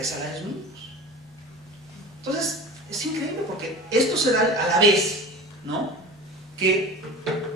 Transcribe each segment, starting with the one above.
tres salarios mínimos. Entonces, es increíble porque esto se da a la vez, ¿no? Que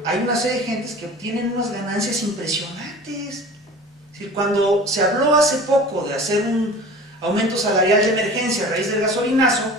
hay una serie de gentes que obtienen unas ganancias impresionantes. Es decir, cuando se habló hace poco de hacer un aumento salarial de emergencia a raíz del gasolinazo,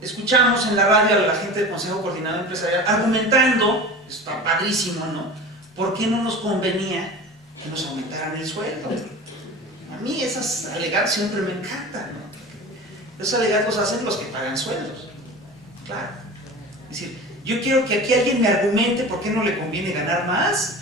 escuchamos en la radio a la gente del Consejo Coordinador Empresarial argumentando, está padrísimo, ¿no? ¿Por qué no nos convenía que nos aumentaran el sueldo? A mí esas alegatos siempre me encantan, ¿no? Esos alegatos hacen los que pagan sueldos, claro. Es decir, yo quiero que aquí alguien me argumente por qué no le conviene ganar más,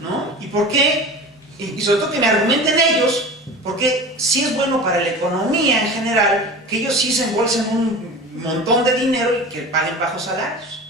¿no? Y por qué, y sobre todo que me argumenten ellos porque sí es bueno para la economía en general que ellos sí se embolsen un montón de dinero y que paguen bajos salarios.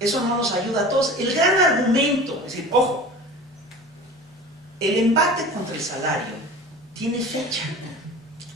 Eso no nos ayuda a todos. El gran argumento, es decir, ojo, el embate contra el salario tiene fecha.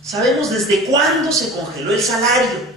Sabemos desde cuándo se congeló el salario.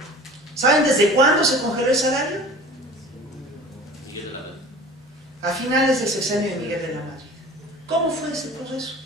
¿Saben desde cuándo se congeló el salario? A finales del sexenio de Miguel de la Madrid. ¿Cómo fue ese proceso?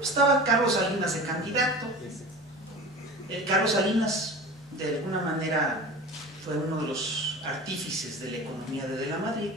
Estaba Carlos Salinas de candidato. El Carlos Salinas, de alguna manera, fue uno de los artífices de la economía de De la Madrid.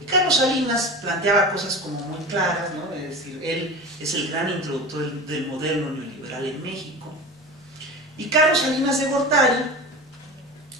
Y Carlos Salinas planteaba cosas como muy claras, ¿no? es decir, él es el gran introductor del, del modelo neoliberal en México. Y Carlos Salinas de Gortari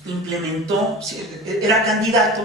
implementó, era candidato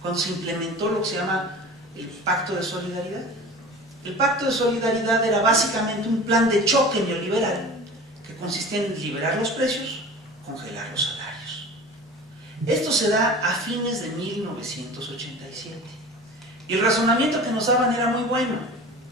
cuando se implementó lo que se llama el Pacto de Solidaridad. El pacto de solidaridad era básicamente un plan de choque neoliberal que consistía en liberar los precios, congelar los salarios. Esto se da a fines de 1987. Y el razonamiento que nos daban era muy bueno.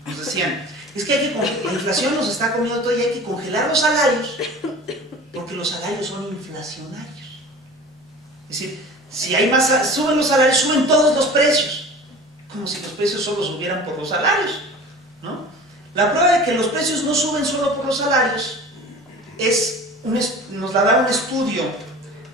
Nos decían, es que, hay que la inflación nos está comiendo todo y hay que congelar los salarios porque los salarios son inflacionarios. Es decir, si hay más, suben los salarios, suben todos los precios. Como si los precios solo subieran por los salarios. ¿no? La prueba de que los precios no suben solo por los salarios es nos la da un estudio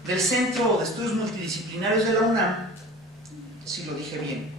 del Centro de Estudios Multidisciplinarios de la UNAM, si lo dije bien,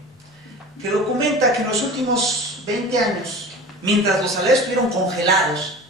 que documenta que en los últimos 20 años, mientras los salarios estuvieron congelados,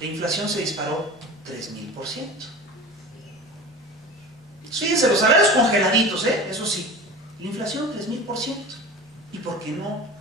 la inflación se disparó 3.000%. Fíjense, los salarios congeladitos, ¿eh? eso sí, la inflación 3.000%. ¿Y por qué no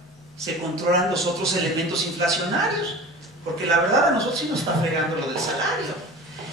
se controlan los otros elementos inflacionarios, porque la verdad a nosotros sí nos está fregando lo del salario.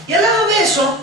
Y al lado de eso,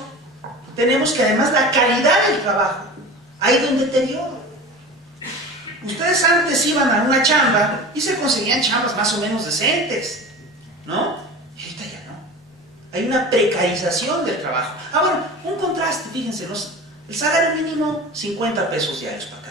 tenemos que además la calidad del trabajo ha ido en deterioro. Ustedes antes iban a una chamba y se conseguían chambas más o menos decentes, ¿no? Y ahorita ya no. Hay una precarización del trabajo. Ah, bueno, un contraste, fíjense, el salario mínimo 50 pesos diarios para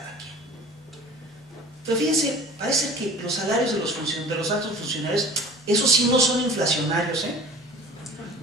pero fíjense, parece que los salarios de los, de los altos funcionarios, esos sí no son inflacionarios, ¿eh?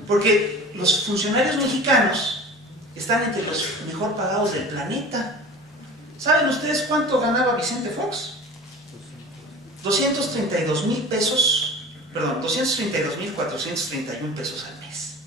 Porque los funcionarios mexicanos están entre los mejor pagados del planeta. ¿Saben ustedes cuánto ganaba Vicente Fox? 232 mil pesos, perdón, 232 mil 431 pesos al mes.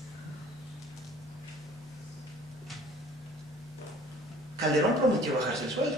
Calderón prometió bajarse el sueldo.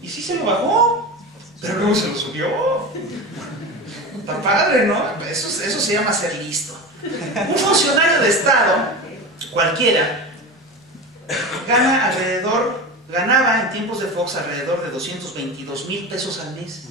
Y sí se lo bajó, pero luego se lo subió. Está padre, ¿no? Eso, eso se llama ser listo. Un funcionario de Estado, cualquiera, gana alrededor, ganaba en tiempos de Fox alrededor de 222 mil pesos al mes.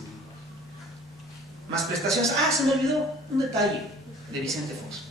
Más prestaciones. Ah, se me olvidó un detalle de Vicente Fox.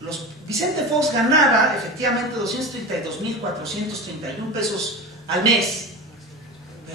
Los, Vicente Fox ganaba efectivamente 232 mil 431 pesos al mes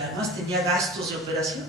además tenía gastos de operación.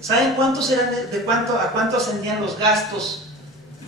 ¿Saben cuántos eran de, cuánto a cuánto ascendían los gastos,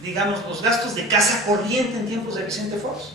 digamos, los gastos de casa corriente en tiempos de Vicente Fox?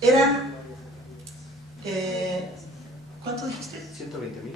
Eran, eh, ¿cuánto dijiste? 120 mil.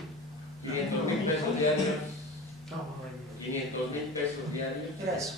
500 mil pesos diarios. 500 mil pesos diarios. Era eso.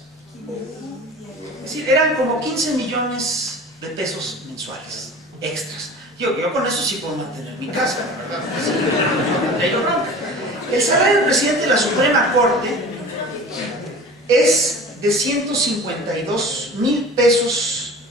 Es decir, eran como 15 millones de pesos mensuales extras. Yo, con eso sí puedo mantener mi casa, ¿verdad? El salario del presidente de la Suprema Corte es de 152 mil pesos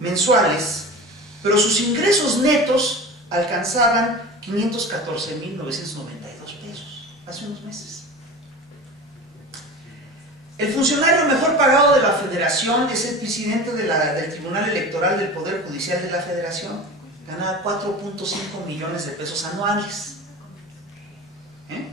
mensuales, pero sus ingresos netos alcanzaban 514 mil 992 pesos hace unos meses. El funcionario mejor pagado de la federación es el presidente del Tribunal Electoral del Poder Judicial de la Federación. Ganaba 4.5 millones de pesos anuales. ¿Eh?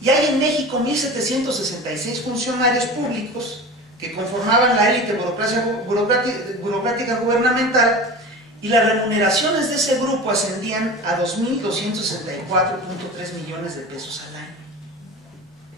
Y hay en México 1.766 funcionarios públicos que conformaban la élite burocrática gubernamental y las remuneraciones de ese grupo ascendían a 2.264.3 millones de pesos al año.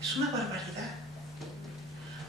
Es una barbaridad.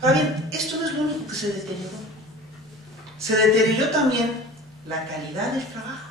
Ahora bien, esto no es lo único que se deterioró. Se deterioró también la calidad del trabajo.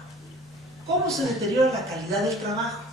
¿Cómo se deteriora la calidad del trabajo?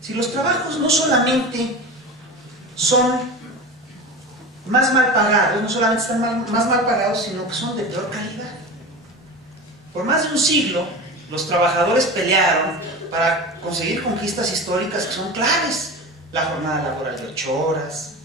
Si los trabajos no solamente son más mal pagados, no solamente están más mal pagados, sino que son de peor calidad. Por más de un siglo, los trabajadores pelearon para conseguir conquistas históricas que son claves. La jornada laboral de ocho horas,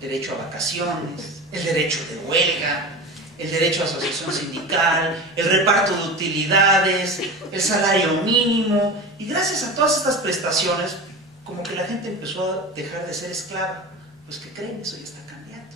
derecho a vacaciones, el derecho de huelga, el derecho a asociación sindical, el reparto de utilidades, el salario mínimo. Y gracias a todas estas prestaciones, como que la gente empezó a dejar de ser esclava. Pues que creen, eso ya está cambiando.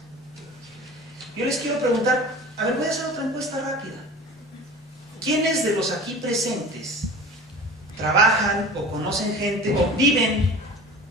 Yo les quiero preguntar, a ver, voy a hacer otra encuesta rápida. ¿Quiénes de los aquí presentes trabajan o conocen gente o viven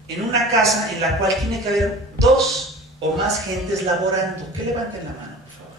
en una casa en la cual tiene que haber dos o más gentes laborando? Que levanten la mano, por favor.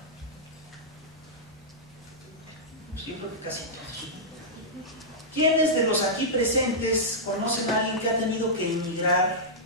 Yo creo que casi. ¿Quiénes de los aquí presentes conocen a alguien que ha tenido que emigrar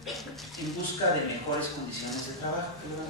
en busca de mejores condiciones de trabajo? No,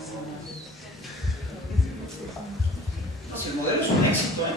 si el modelo es un éxito, ¿eh?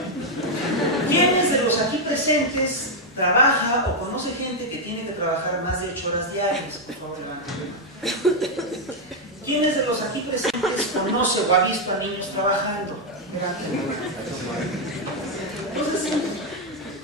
¿Quiénes de los aquí presentes trabaja o conoce gente que tiene que trabajar más de 8 horas diarias? Por favor, ¿Quiénes de los aquí presentes conoce o ha visto a niños trabajando? Entonces,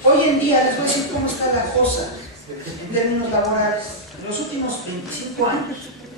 hoy en día les voy a decir cómo está la cosa en términos laborales. En los últimos 25 años,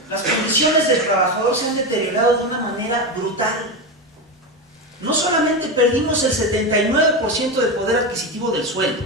las condiciones del trabajador se han deteriorado de una manera brutal no solamente perdimos el 79% del poder adquisitivo del sueldo,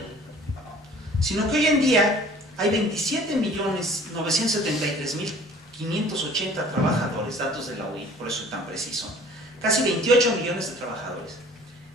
sino que hoy en día hay 27.973.580 trabajadores, datos de la OI, por eso es tan preciso, casi 28 millones de trabajadores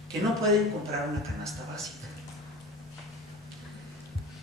que no pueden comprar una canasta básica.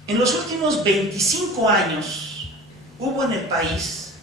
En los últimos 25 años hubo en el país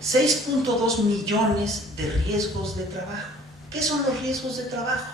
6.2 millones de riesgos de trabajo. ¿Qué son los riesgos de trabajo?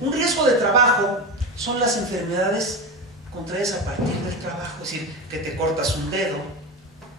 Un riesgo de trabajo son las enfermedades contraídas a partir del trabajo, es decir, que te cortas un dedo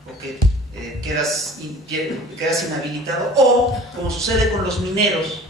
o que eh, quedas, quedas inhabilitado, o como sucede con los mineros,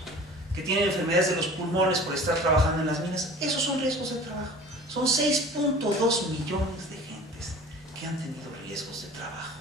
que tienen enfermedades de los pulmones por estar trabajando en las minas, esos son riesgos de trabajo. Son 6.2 millones de gentes que han tenido riesgos de trabajo.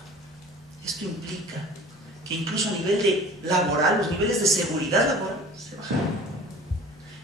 Esto implica que incluso a nivel de laboral, los niveles de seguridad laboral se bajaron.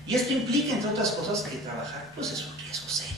Y esto implica, entre otras cosas, que trabajar pues, es un riesgo serio.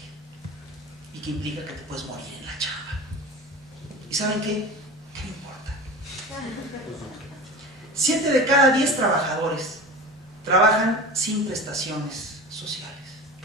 Y que implica que te puedes morir en la chamba. ¿Y saben qué? ¿Qué importa? Siete de cada diez trabajadores trabajan sin prestaciones sociales.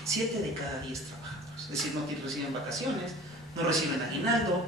Siete de cada diez trabajadores. Es decir, no reciben vacaciones, no reciben aguinaldo.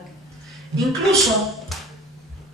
Incluso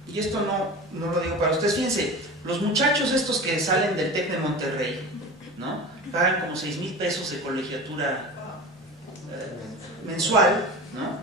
y esto no, no lo digo para ustedes, fíjense, los muchachos estos que salen del TEC de Monterrey, ¿no? Pagan como 6 mil pesos de colegiatura eh, mensual, ¿no?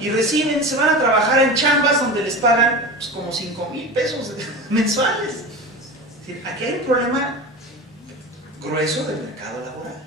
Y reciben, se van a trabajar en chambas donde les pagan pues, como 5 mil pesos mensuales. aquí hay un problema grueso del mercado laboral.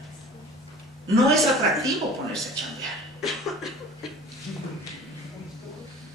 No es atractivo ponerse a chambear.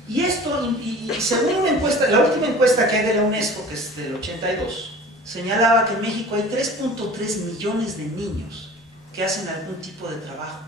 Y esto, y, según una encuesta, la última encuesta que hay de la UNESCO, que es del 82, señalaba que en México hay 3.3 millones de niños que hacen algún tipo de trabajo.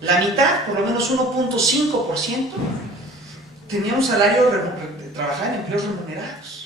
La mitad, por lo menos 1.5%, tenía un salario, trabajaba en empleos remunerados.